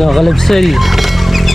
Mga kalabsel,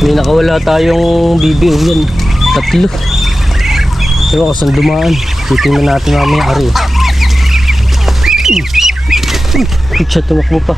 may nakawala tayong bibi. O yan, tatlo. Ewan ko saan dumaan. Titingnan natin mamaya ari. Ay, siya tumakbo pa.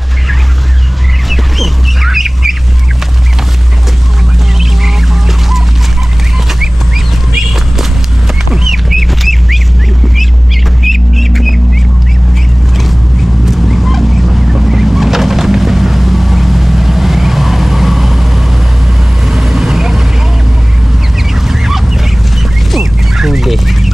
Huli.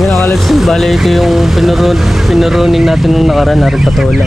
Yung nakalagsin, bale ito pinurun, pinuruning natin nung nakaraan, narin patola.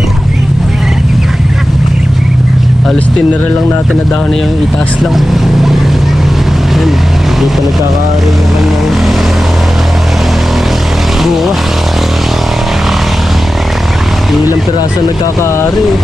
Halos tinira lang natin na dahon na yung itaas lang. Yan, hindi pa nagkakari yung bunga. Yung ilang piraso nagkakari. eh.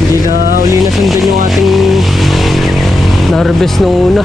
Hindi na uli na sundan yung ating na-harvest nung una.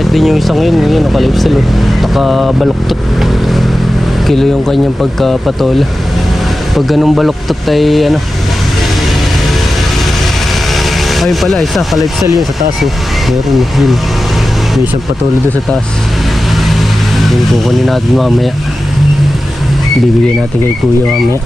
Bakit din yung isang yun, yun, nakalipsel oh. Nakabaloktot. Kilo yung kanyang pagkapatola. Pag ganun baloktot ay ano. Ayun pala, isa, kalipsel yun sa taas oh. Meron yun. May isang patola doon sa taas. Yun, kukunin natin mamaya. Bibigay natin kay kuya mamaya.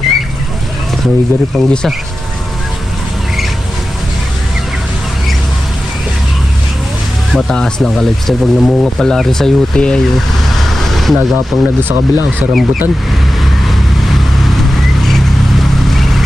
May gari pang gisa. Mataas lang ka lifestyle pag namunga pala rin sa UTI oh. nagapang na doon sa kabila sa rambutan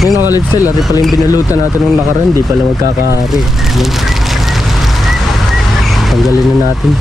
yung naka lifestyle ari pala yung binalutan natin nung nakaraan di pala magkakari Yun. tanggalin na natin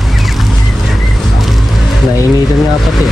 nainitan nga pati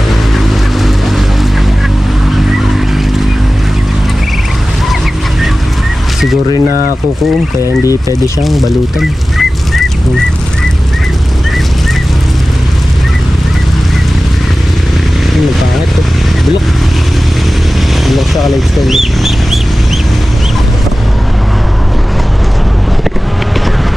siguro rin na kukuum kaya hindi pwede siyang balutan Yun. Ano pangit to? Bulok. Bulok sa.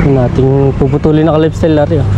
Yung nating puputulin na ka-lifestyle lari oh.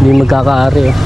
Hindi magkakaari oh.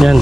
Yan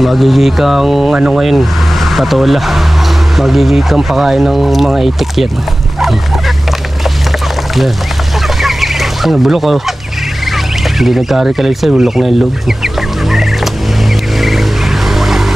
magigikang ano ngayon patola. Magigikang pakain ng mga itik yan. Yan. Ano bulok oh. Hindi nagkari ka sa bulok na yung loob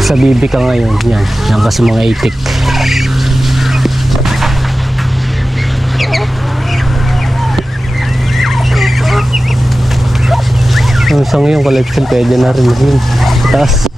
sa bibi ka ngayon yan. Yan kasi mga itik? Ang isang yung collection pwede na rin yun. Sa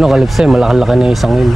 taas Yung nakalipsay, malaki-laki na isang yun.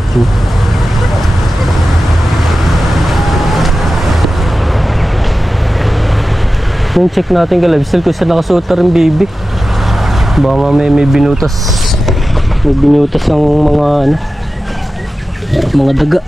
Yung check natin kalipsay kung saan nakasuot na rin baby. Baka mamaya may binutas. May binutas ang mga ano. Mga daga.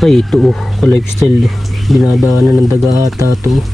Ay, ito oh. Kalipsay eh. Dinadaanan ng daga ata ito. oh.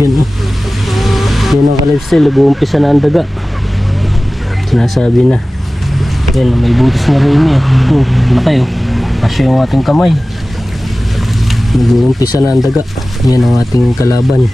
Yan oh. Ang kalipsay. Nag-uumpisa na ang daga. Sinasabi na. Yan, may butas na rin eh. Hmm, laki oh. Kasya yung ating kamay. Nag-uumpisa na ang daga. Yan ang ating kalaban.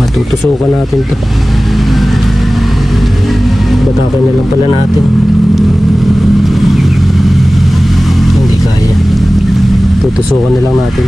Matutusukan natin to. Batakan na lang pala natin. Hindi kaya. Tutusukan na lang natin.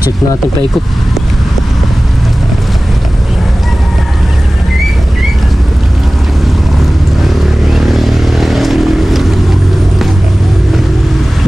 Check natin paikot.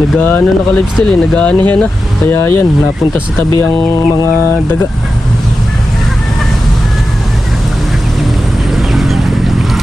Nag-ano na ka-lifestyle eh, nag-ano yan ah. Kaya yan, napunta sa tabi ang mga daga.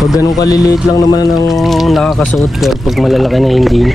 Pag ganun kaliliit lang naman ang nakakasuot pero pag malalaki na hindi na.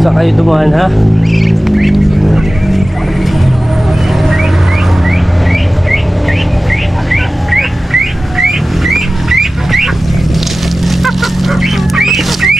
Sa kayo dumaan ha?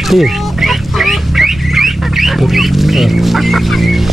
Eh.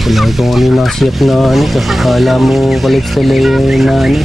Wala itong ano yung nasiyap na ano to. Kala mo kalipstyle ay na ano.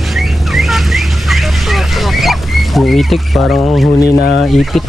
Yung itik parang huni na ipit.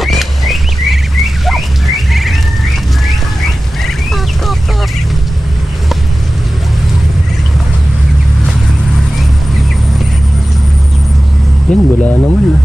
Yan, wala naman ah.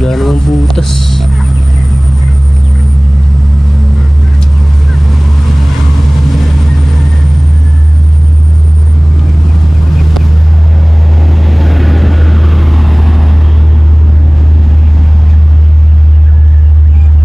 Wala naman butas.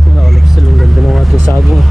Nakakalipsal, ang ganda ng ating sagong.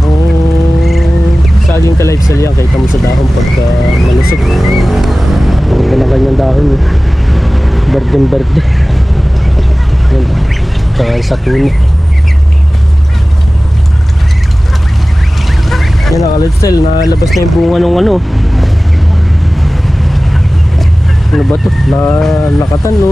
Ang saging mo sa dahon pagka malusog. Ang ganda ng kanyang dahon. eh. Berdeng berde. Yan. Tsaka sa tuni. Yan nakalipsal, nalabas na yung bunga ng ano. Ano ba to? La, lakatan o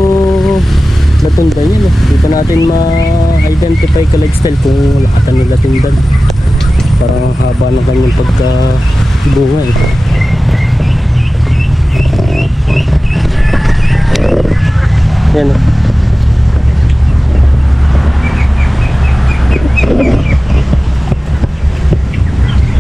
latundan yan eh. Natin ma-identify ka lifestyle kung lakatan o latundan. Parang haba ng kanyang pagka bunga eh. Yan o.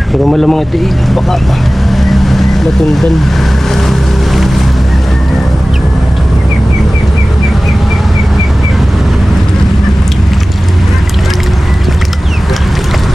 Pero malamang ito eh, baka latundan.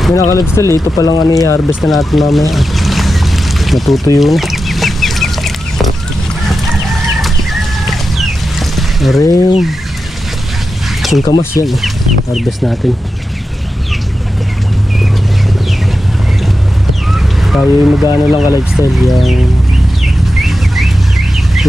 Yung nakalipstal, ito pa lang ano i-harvest na natin mamaya. Natutuyo na. Aring singkamas yan. eh. Harvest natin. Tayo yung mag-ano lang ka lifestyle. Yung,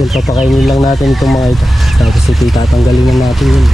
yung papakainin lang natin itong mga ito. Tapos ito itatanggalin na natin yun.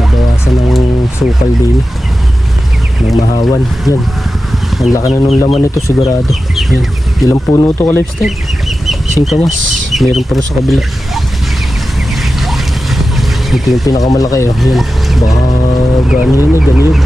Mabawasan ng sukal din ng mahawan. Yan. Ang laki na nung laman nito sigurado. Yan. Ilang puno to ka lifestyle? Singkamas. Meron pa rin sa kabila. Ito yung pinakamalaki oh. Yan. Baka gano'n yun eh. Gano'n yun.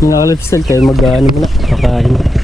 Yung nakalipstal kayo mag-ano muna kakain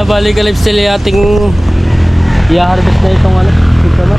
Na, bali ka lifestyle ating i-harvest na itong ano, ito na.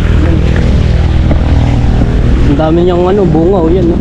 Ang dami niyang ano, bunga o yan. No?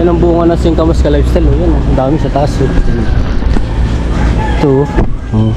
Yan ang bunga ng singkamas ka lifestyle o yan. oh. Ang dami sa taas. Oh. Ito. oh. Oh.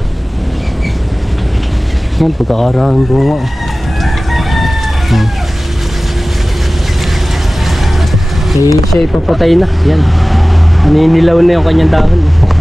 Yan, pagkakaraming bunga. oh. Hmm. Eh, siya ipapatay na. Yan. Naninilaw na yung kanyang dahon. eh.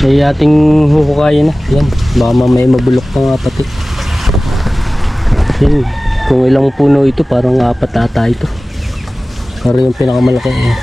Ay ating huhukayin na. Yan. Baka mamaya mabulok pa nga pati. Yan. Kung ilang puno ito, parang apat ata ito. Pero yung pinakamalaki. Eh.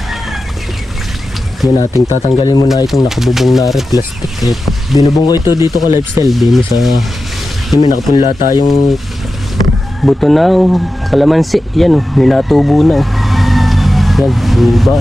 Yan nating tatanggalin muna itong nakabubong na rin plastic. Eh, binubong ko ito dito ka lifestyle. Bini sa... Yung may nakapunla tayong buto ng kalamansi. Yan oh. Ninatubo na oh. Yan,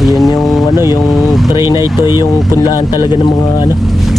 yan yung ano, yung tray na ito ay yung punlaan talaga ng mga ano,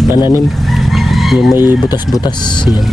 pananim yung may butas-butas yan.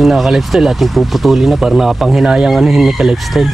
Yung naka-lifestyle ating puputulin na para nakapanghinayang ano yun yung lifestyle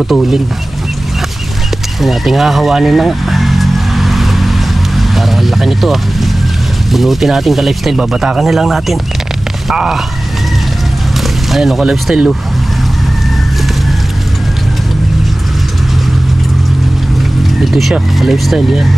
putulin. Yung ating hahawanin na nga. Parang ang laki nito ah. Bunutin natin ka-lifestyle babatakan nilang natin. Ah! Ayan o ka-lifestyle oh. Ito siya, ka-lifestyle yan.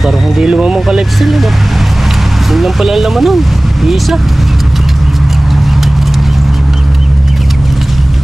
Parang hindi lumamang ka-lifestyle ano. Yun lang pala ang laman nun. Isa.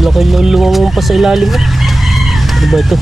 Laki lang lumamang pa sa ilalim mo. Ano ba ito?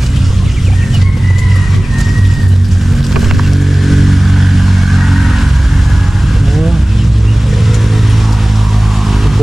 Ayan.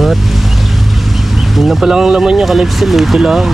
Bigat. Yun lang pala ang laman niya ka-lifestyle. oh. Ito lang.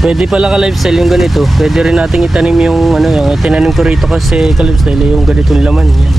Pwede pala ka lifestyle yung ganito. Pwede rin nating itanim yung ano yung tinanim ko rito kasi ka lifestyle yung ganitong laman. Yan.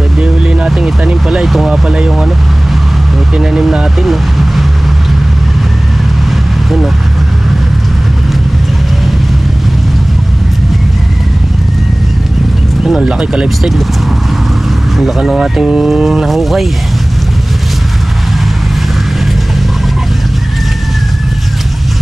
Pwede uli nating itanim pala. Ito nga pala yung ano yung tinanim natin. No? Yun no. Yun, ang laki ka lifestyle. no? Ang laki ng ating nahukay.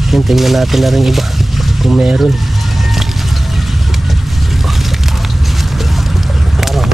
Yan, tingnan natin na rin iba. Kung meron. Parang.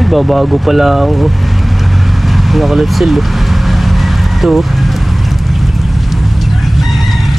Ay, babago pala ang Nakalatsil oh. Ito oh.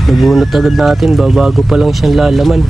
Nabunot agad natin. Babago pa lang siyang lalaman.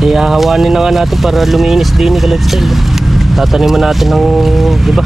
Ihahawanin na nga natin para luminis din ni Kalipsel. Oh. Tataniman natin ng iba.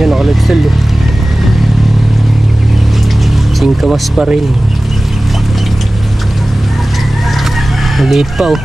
Yan, nakalipsel oh. Singkamas pa rin. Maliit pa oh.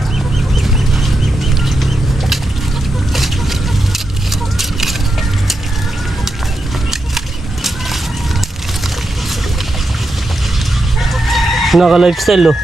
Naka-lifestyle oh.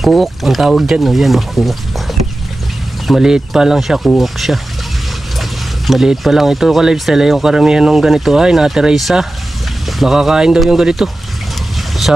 Kuok ang tawag dyan oh. Yan oh, kuok. Maliit pa lang siya, kuok siya. Maliit pa lang ito ka lifestyle yung karamihan ng ganito ay natira isa. Nakakain daw yung ganito. Sa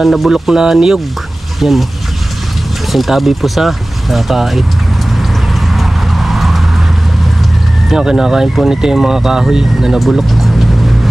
nabulok na niyog. Yan. Sintabi po sa nakakain. Yan, kinakain po nito yung mga kahoy na nabulok.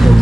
Yan.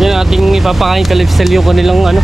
Yan ating ipapakain ka lifestyle yung kanilang ano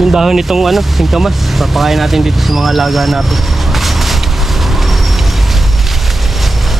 yung dahon nitong ano singkamas papakain natin dito sa mga alaga natin.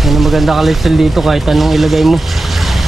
Yan ang maganda ka lifestyle dito kahit anong ilagay mo.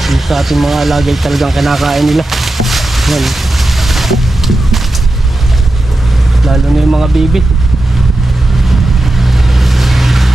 Yung sa ating mga alaga talagang kinakain nila. Yan. Lalo na yung mga baby.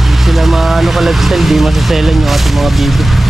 Hindi sila maano ka lifestyle di masaselan yung ating mga baby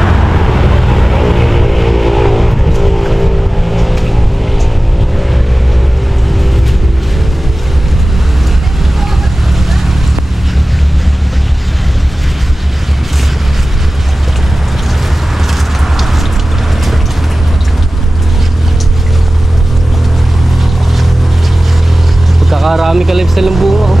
Pagkakarami ka lifestyle ng bunga oh.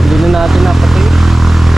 Hindi na natin napatuyo.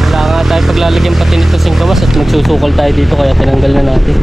Wala nga tayo paglalagyan pati nito magsusukol tayo dito kaya tinanggal na natin.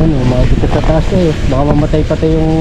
Ano, umabot ka sa taas eh. Baka mamatay pati yung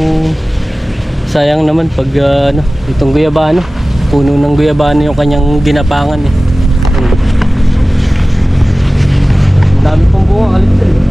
sayang naman pag ah, ano, itong guyabano. Puno ng guyabano yung kanyang ginapangan eh. Hmm. Dami pong bunga, alit eh.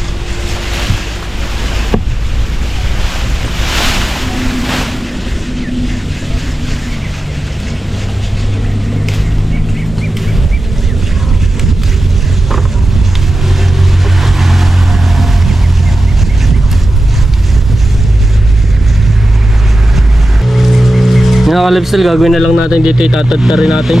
Yung kalipsel, gagawin na lang natin dito, itatadta rin natin.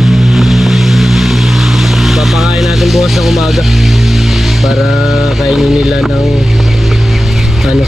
Papakain natin bukas ng umaga para kainin nila ng ano,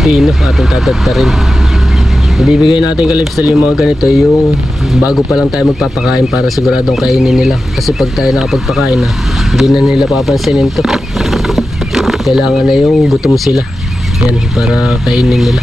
pino ating tatadta rin. Ibibigay natin kalipsel yung mga ganito, yung bago pa lang tayo magpapakain para siguradong kainin nila. Kasi pag tayo nakapagpakain na, hindi na nila papansinin to. Kailangan na yung gutom sila. Yan, para kainin nila.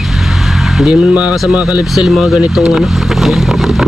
Hindi mo makakasama kalipsel yung mga ganitong ano,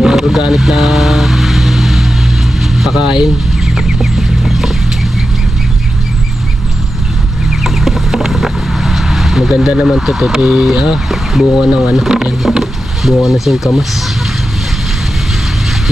mga organic na pakain. Maganda naman to, to, ah, bunga ng ano, yan, bunga ng singkamas.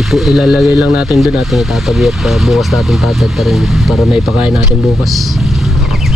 Ipo, ilalagay lang natin doon natin itatabi at uh, bukas natin tatatarin para may pakain natin bukas.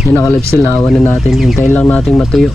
Yan ang kalipsil, nahawa na natin. Hintayin lang natin matuyo.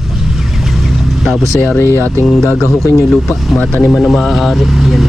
Tapos ay ari ating gagahukin yung lupa, mataniman na maaari. Yan.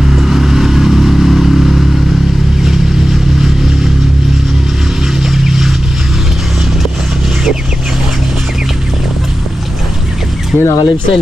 Yan ang kalipsil.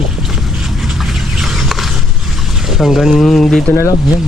Hanggang dito na lang. Yan.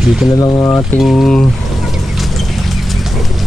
Dito na lang ang ating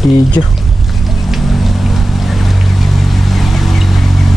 video.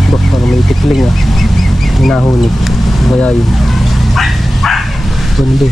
Bah, parang may tikling ah. Hinahuni. Kaya yun. Eh.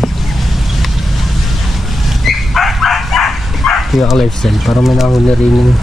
Kaya ka lifestyle. Parang may nahuli rin yun.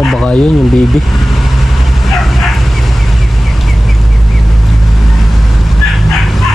Ah, baka yun yung baby.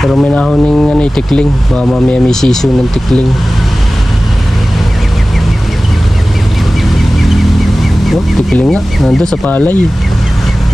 Pero may nahuning ano, tikling. Baka mamaya may siso ng tikling. Oh, tikling nga. Nandun sa palay.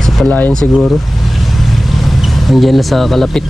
Sa palayan siguro. Andiyan na sa kalapit.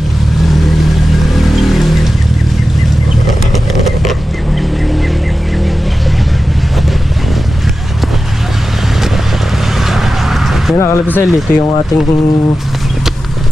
Yan na kalapisel. Ito yung ating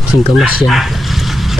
singkamas yan.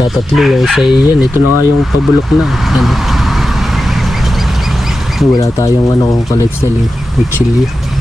Tatatlo yung isa yan. Ito na nga yung pabulok na. Yan. Wala tayong ano kalapisel eh. May chili.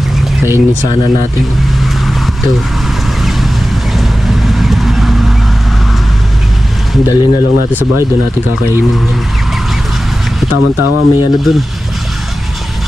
Kainin sana natin. Ito. Dali na lang natin sa bahay. Doon natin kakainin. Tamang-tama may ano dun.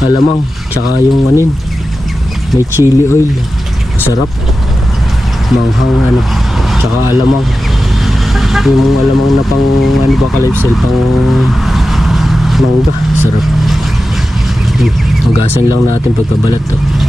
Alamang. Tsaka yung yun. May chili oil. Sarap. Manghang ano. Tsaka alamang. Yung alamang na pang ano ba kalipsel. Pang mangga. Sarap. Hmm. Magasan lang natin pagkabalat to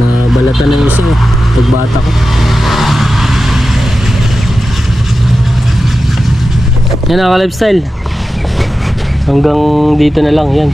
na balatan ng isa eh, pagbata ko. Yan ang lifestyle hanggang dito na lang yan.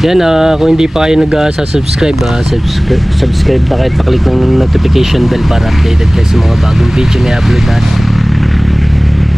Yan ah, kung hindi pa kayo nag-subscribe uh, subscribe, subscribe na kahit paklik ng notification bell para updated kayo sa mga bagong video na i-upload natin.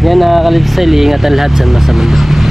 Yan uh, lifestyle ingatan lahat sa nasa mundo